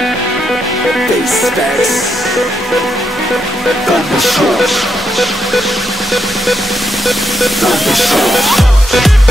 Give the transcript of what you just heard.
Face facts. Thunderstruck. Thunderstruck.